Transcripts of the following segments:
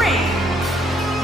ring,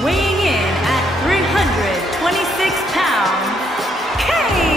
weighing in at 326 pounds, Kane.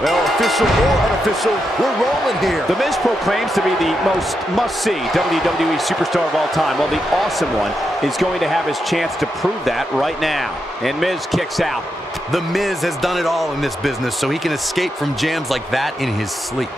Well, official or unofficial, we're rolling here. The Miz proclaims to be the most must-see WWE superstar of all time. Well, the awesome one is going to have his chance to prove that right now. And Miz kicks out. The Miz has done it all in this business, so he can escape from jams like that in his sleep.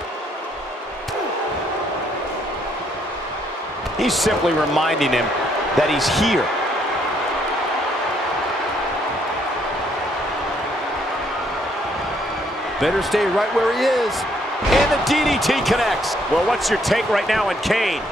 He's simply reminding him that he's here. Better stay right where he is. And the DDT connects. Well, what's your take right now on Kane?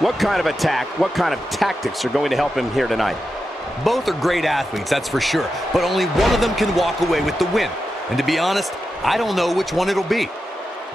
What kind of attack, what kind of tactics are going to help him here tonight? Both are great athletes, that's for sure, but only one of them can walk away with the win. And to be honest, I don't know which one it'll be.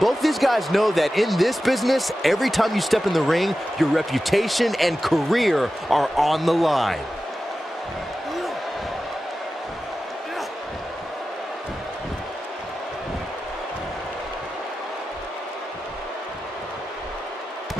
Both these guys know that in this business, every time you step in the ring, your reputation and career are on the line.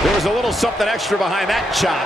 There was a little something extra behind that chop.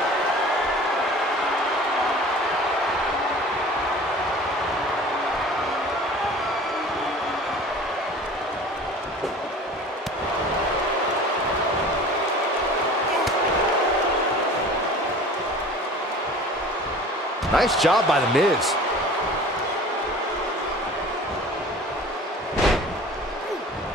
Nice job by The Miz.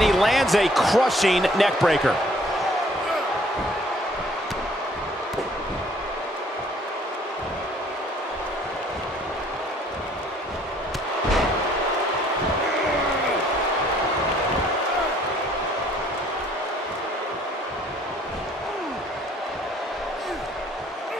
And he lands a crushing neckbreaker.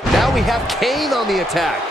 Now we have Kane on the attack.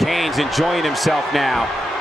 Kane's enjoying himself now.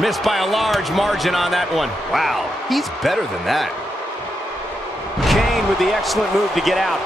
Missed by a large margin on that one. Wow, he's better than that. Kane with the excellent move to get out.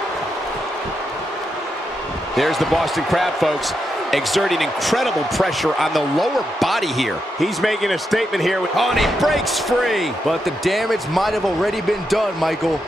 There's the Boston Crab, folks, exerting incredible pressure on the lower body here. He's making a statement here. With, oh, and he breaks free. But the damage might have already been done, Michael.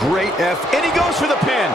Great F. And he goes for the pin.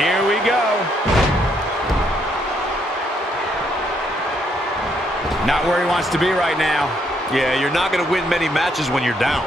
Here we go. Not where he wants to be right now. Yeah, you're not going to win many matches when you're down.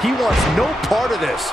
He wants no part of this.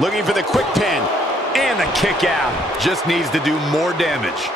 Looking for the quick pin. And the kick out. Just needs to do more damage.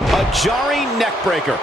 A jarring neckbreaker.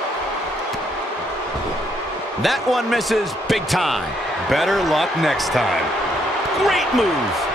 That one misses big time. Better luck next time. Great move.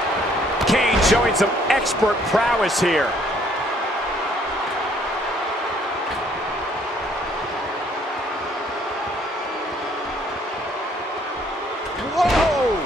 Kane showing some expert prowess here. Whoa!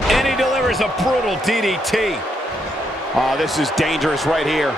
And he delivers a brutal DDT. Oh, ah, this is dangerous right here.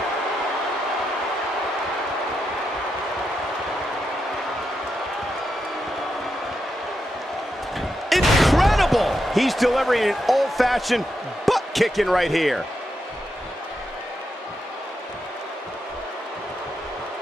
Incredible! He's delivering an old-fashioned butt kicking right here.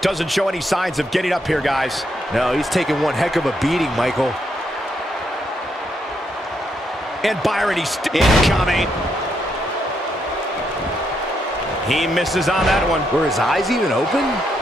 Doesn't show any signs of getting up here, guys. No, he's taking one heck of a beating, Michael. And Byron, he's incoming. He misses on that one. Were his eyes even open?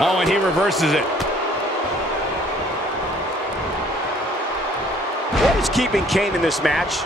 Oh, and he reverses it. What is keeping Kane in this match?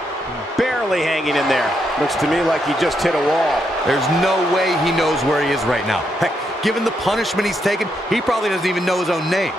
Barely hanging in there. Looks to me like he just hit a wall. There's no way he knows where he is right now. Heck, given the punishment he's taken, he probably doesn't even know his own name.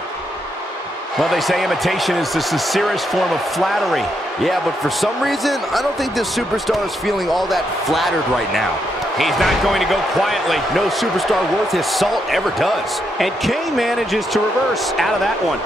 Well, they say imitation is the sincerest form of flattery. Yeah, but for some reason, I don't think this superstar is feeling all that flattered right now. He's not going to go quietly. No superstar worth his salt ever does. And Kane manages to reverse out of that one.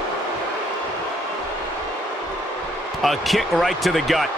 A kick right to the gut.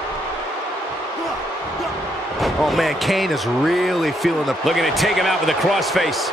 Oh man, Kane is really feeling the... Looking to take him out with a crossface.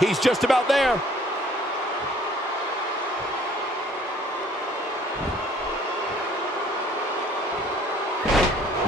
He's just about there.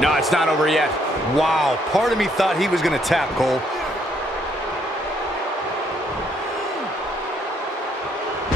No, it's not over yet. Wow, part of me thought he was going to tap, Cole.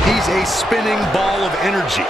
He's a spinning ball of energy.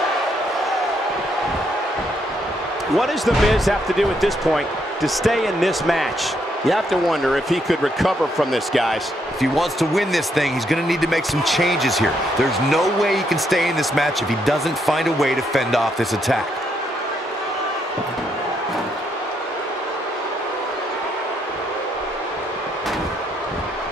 What does The Miz have to do at this point to stay in this match? You have to wonder if he could recover from this, guys. If he wants to win this thing, he's going to need to make some changes here. There's no way he can stay in this match if he doesn't find a way to fend off this attack.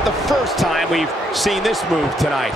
Not the first time we've seen this move tonight.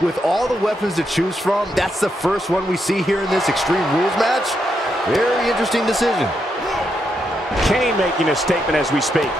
With all the weapons to choose from, that's the first one we see here in this Extreme Rules match. Very interesting decision. Kane making a statement as we speak.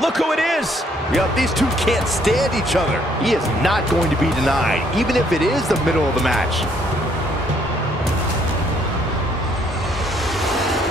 Look who it is. Yep, these two can't stand each other. He is not going to be denied, even if it is the middle of the match.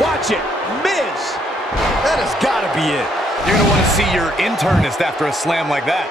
Watch it. Miz. That has got to be it. You're going to want to see your internist after a slam like that.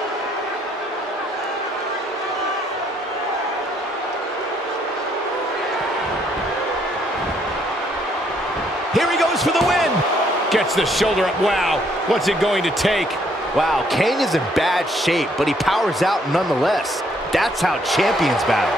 Here he goes for the win. Gets the shoulder up. Wow. What's it going to take? Wow, Kane is in bad shape, but he powers out nonetheless. That's how champions battle.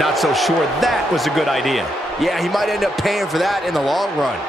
Not so sure that was a good idea. Yeah, he might end up paying for that in the long run.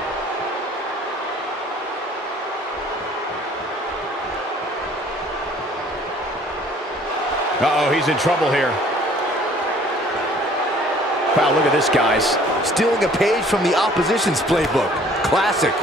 Uh-oh, he's in trouble here. Wow, look at this, guys. Stealing a page from the opposition's playbook. Classic.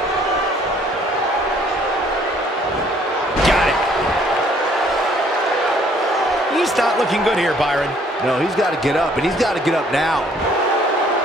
Not looking good here, Byron. No, he's got to get up, and he's got to get up now.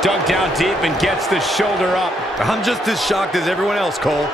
Dug down deep and gets the shoulder up. I'm just as shocked as everyone else, Cole.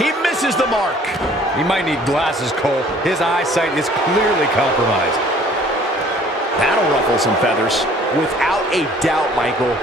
He misses the mark. He might need glasses, Cole. His eyesight is clearly compromised. That'll ruffle some feathers. Without a doubt, Michael.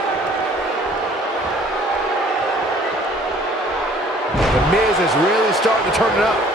The Miz is really starting to turn it up.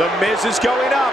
The Miz is going up.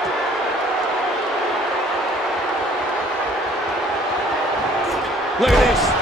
Look at this.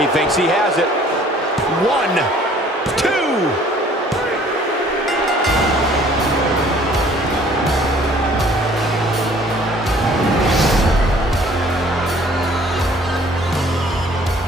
He thinks he has it. One, two.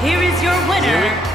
Here is your winner,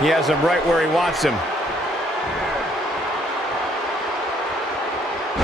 He has him right where he wants him.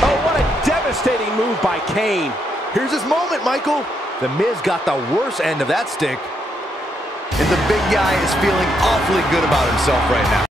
Oh, what a devastating move by Kane. Here's his moment, Michael. The Miz got the worst end of that stick. And the big guy is feeling awfully good about himself right now.